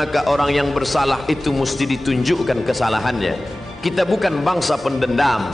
maka orang yang bersalah itu mesti ditunjukkan kesalahannya. Kita bukan bangsa pendendam.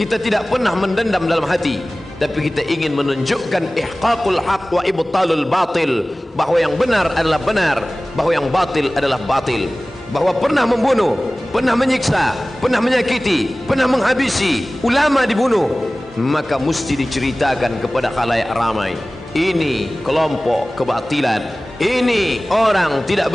Kita tidak pernah mendendam dalam hati. Tapi kita ingin menunjukkan ihqaqul haq wa ibtalul batil. Bahawa yang benar adalah benar bahawa yang batil adalah batil. Bahawa pernah membunuh pernah menyiksa pernah menyakiti pernah menghabisi ulama dibunuh maka mesti diceritakan kepada khalayak ramai ini kelompok kebatilan. Ini orang tidak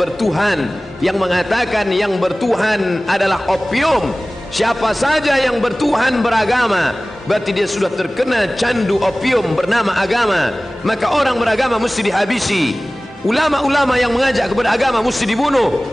bertuhan. Yang mengatakan yang bertuhan adalah opium. Siapa saja yang bertuhan beragama berarti dia sudah terkena candu opium bernama agama. Maka orang beragama mesti dihabisi. Ulama-ulama yang mengajak kepada agama mesti dibunuh.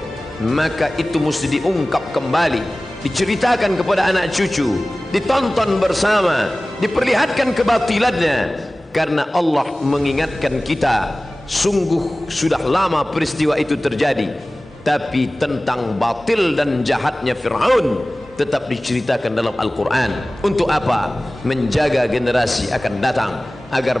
Maka itu mesti diungkap kembali. Diceritakan kepada anak cucu. Ditonton bersama. Diperlihatkan kebatilannya karena Allah mengingatkan kita sungguh sudah lama peristiwa itu terjadi. Tapi tentang batil dan jahatnya Fir'aun tetap diceritakan dalam Al-Quran. Untuk apa? menjaga generasi akan datang agar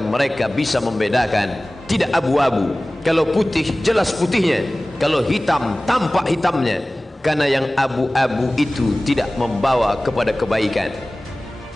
mereka bisa membedakan. Tidak abu-abu. Kalau putih jelas putihnya. Kalau hitam tampak hitamnya. Karena yang abu-abu itu tidak membawa kepada kebaikan.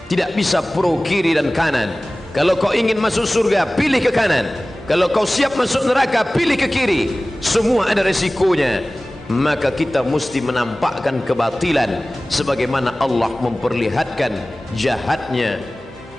Tidak bisa pro kiri dan kanan kalau kau ingin masuk surga pilih ke kanan. Kalau kau siap masuk neraka pilih ke kiri. Semua ada resikonya. Maka kita mesti menampakkan kebatilan sebagaimana Allah memperlihatkan jahatnya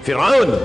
Fir'aun.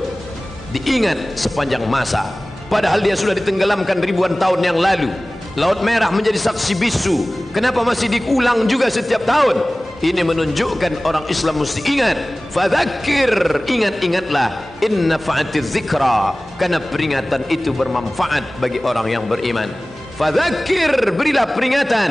Diingat sepanjang masa. Padahal dia sudah ditenggelamkan ribuan tahun yang lalu. Laut Merah menjadi saksi bisu. Kenapa masih diulang juga setiap tahun? Ini menunjukkan orang Islam mesti ingat. Fadzakir, ingat-ingatlah. Inna fa'atiz zikra. Karena peringatan itu bermanfaat bagi orang yang beriman. Fadzakir, berilah peringatan.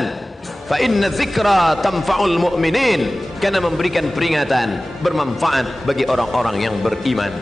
Fa inna zikra tamfa'ul mu'minin. Karena memberikan peringatan bermanfaat bagi orang-orang yang beriman.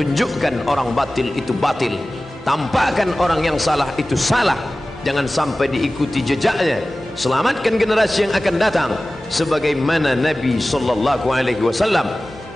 Tunjukkan orang batil itu batil. Tampakkan orang yang salah itu salah jangan sampai diikuti jejaknya selamatkan generasi yang akan datang sebagaimana Nabi sallallahu alaihi wasallam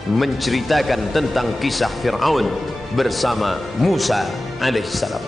menceritakan tentang kisah Firaun bersama Musa alaihi salam.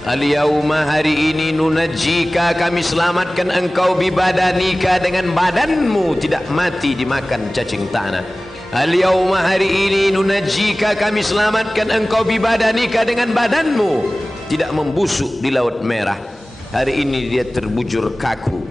Al-yawma hari ini nunajjika kami selamatkan engkau bibadanika dengan badanmu tidak mati dimakan cacing tanah. Al-yawma hari ini nunajjika kami selamatkan engkau bibadanika dengan badanmu tidak membusuk di laut merah hari ini dia terbujur kaku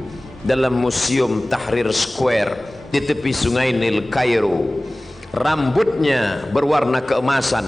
dalam museum Tahrir Square di tepi sungai Nil Cairo. Rambutnya berwarna keemasan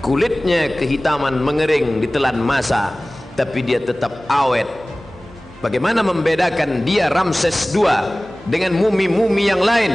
kulitnya kehitaman mengering ditelan masa tapi dia tetap awet. Bagaimana membedakan dia Ramses II dengan mumi-mumi yang lain?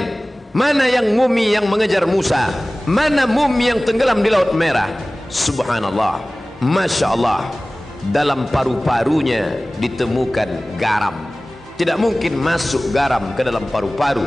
Mana yang mumi yang mengejar Musa? Mana mumi yang tenggelam di laut merah? Subhanallah. Masya Allah dalam paru-parunya ditemukan garam. Tidak mungkin masuk garam ke dalam paru-paru.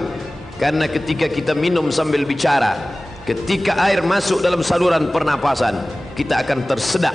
Karena ketika kita minum sambil bicara ketika air masuk dalam saluran pernapasan kita akan tersedak.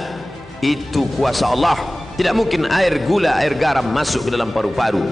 Itu kuasa Allah. Tidak mungkin air gula air garam masuk ke dalam paru-paru.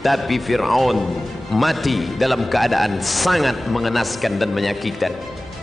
Tapi Fir'aun mati dalam keadaan sangat mengenaskan dan menyakitkan.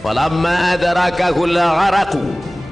Falamma adrakahu al-gharaqu.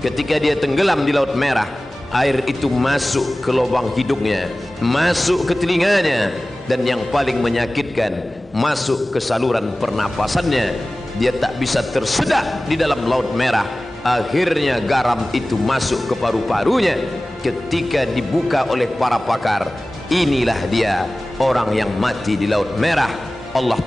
Ketika dia tenggelam di laut merah air itu masuk ke lubang hidungnya masuk ke telinganya dan yang paling menyakitkan masuk ke saluran pernapasannya. Dia tak bisa tersedak di dalam laut merah. Akhirnya garam itu masuk ke paru-parunya. Ketika dibuka oleh para pakar inilah dia orang yang mati di laut merah. Allah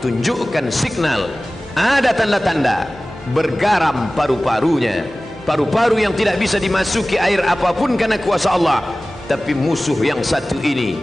tunjukkan signal. Ada tanda-tanda. Bergaram paru-parunya paru-paru yang tidak bisa dimasuki air apapun karena kuasa Allah. Tapi musuh yang satu ini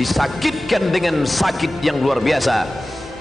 disakitkan dengan sakit yang luar biasa.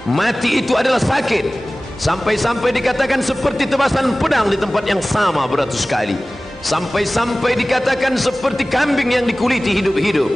Mati itu adalah sakit. Sampai-sampai dikatakan seperti tebasan pedang di tempat yang sama beratus kali. Sampai-sampai dikatakan seperti kambing yang dikuliti hidup-hidup.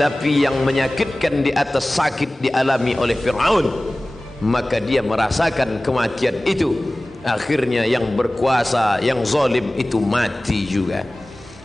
Tapi yang menyakitkan di atas sakit dialami oleh Fir'aun. Maka dia merasakan kematian itu akhirnya yang berkuasa yang zalim itu mati juga.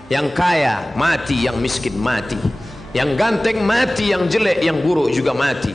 Yang kaya mati yang miskin mati. Yang ganteng mati yang jelek yang buruk juga mati.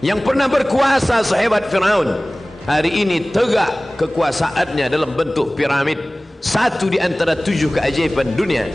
Yang pernah berkuasa sehebat Firaun hari ini tegak kekuasaannya dalam bentuk piramid. Satu di antara tujuh keajaiban dunia.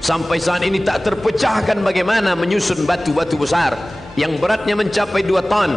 Sampai saat ini tak terpecahkan bagaimana menyusun batu-batu besar yang beratnya mencapai 2 ton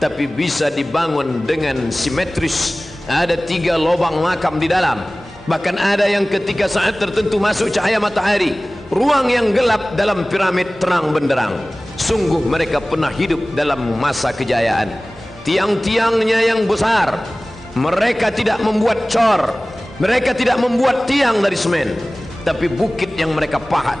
tapi bisa dibangun dengan simetris ada tiga lubang makam di dalam. Bahkan ada yang ketika saat tertentu masuk cahaya matahari ruang yang gelap dalam piramid terang benderang. Sungguh mereka pernah hidup dalam masa kejayaan. Tiang-tiangnya yang besar mereka tidak membuat cor mereka tidak membuat tiang dari semen tapi bukit yang mereka pahat.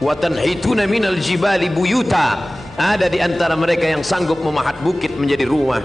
Wa tanhituna minal jibali buyuta. Ada di antara mereka yang sanggup memahat bukit menjadi rumah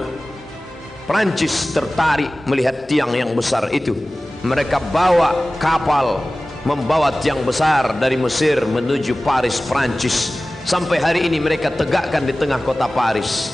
Prancis tertarik melihat tiang yang besar itu. Mereka bawa kapal membawa tiang besar dari Mesir menuju Paris Prancis sampai hari ini mereka tegakkan di tengah kota Paris.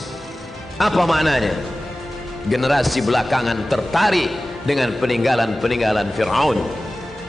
Apa maknanya? Generasi belakangan tertarik dengan peninggalan-peninggalan Fir'aun.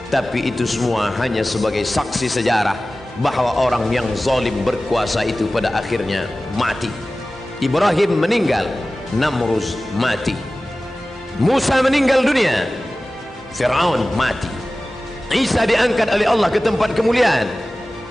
Tapi itu semua hanya sebagai saksi sejarah bahawa orang yang zalim berkuasa itu pada akhirnya mati. Ibrahim meninggal Namruz mati. Musa meninggal dunia. Fir'aun mati. Isa diangkat oleh Allah ke tempat kemuliaan.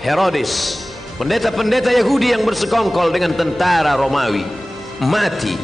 Herodes pendeta-pendeta Yahudi yang bersekongkol dengan tentara Romawi mati.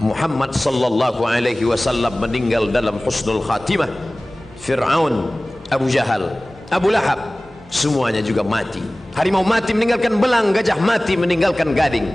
Muhammad sallallahu alaihi wasallam meninggal dalam husnul khatimah. Fir'aun Abu Jahal Abu Lahab semuanya juga mati. Harimau mati meninggalkan belang gajah mati meninggalkan gading.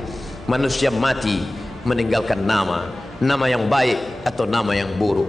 Manusia mati meninggalkan nama nama yang baik atau nama yang buruk.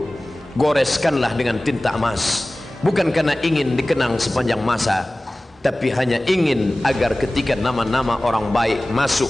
Goreskanlah dengan tinta emas. Bukan karena ingin dikenang sepanjang masa tapi hanya ingin agar ketika nama-nama orang baik masuk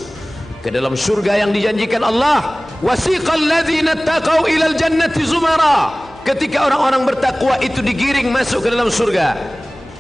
ke dalam surga yang dijanjikan Allah. Wasiqal ladzina taqau ilal jannati zumara. Ketika orang-orang bertakwa itu digiring masuk ke dalam surga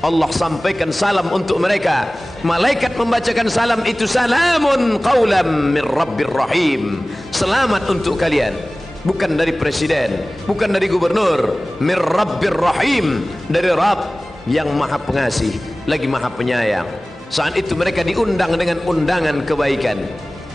Allah sampaikan salam untuk mereka malaikat membacakan salam itu salamun qawlam min rabbir rahim. Selamat untuk kalian. Bukan dari presiden bukan dari gubernur. Min rabbir rahim. Dari Rabb yang maha pengasih lagi maha penyayang. Saat itu mereka diundang dengan undangan kebaikan.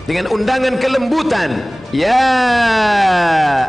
Dengan undangan kelembutan. Ya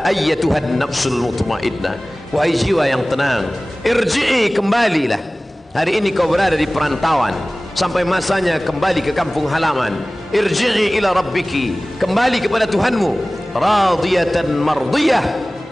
ayyatuhan nafsul mutmainnah wahai jiwa yang tenang irji'i kembalilah. Hari ini kau berada di perantauan sampai masanya kembali ke kampung halaman. Irji'i ila rabbiki, kembali kepada Tuhanmu. Radiyatan mardiyah,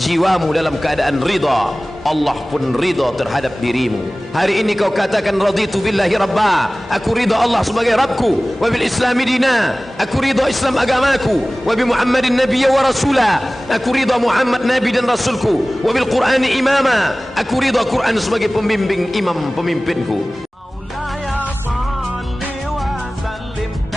jiwamu dalam keadaan ridha. Allah pun ridha terhadap dirimu. Hari ini kau katakan raditu billahi rabba. Aku ridha Allah sebagai Rabbku. Wa bil islami dina. Aku ridha Islam agamaku. Wa bi Muhammadin nabiyya wa rasula. Aku ridha Muhammad nabi dan rasulku. Wa bil Qur'ani imama. Aku ridha Quran sebagai pembimbing imam pemimpinku.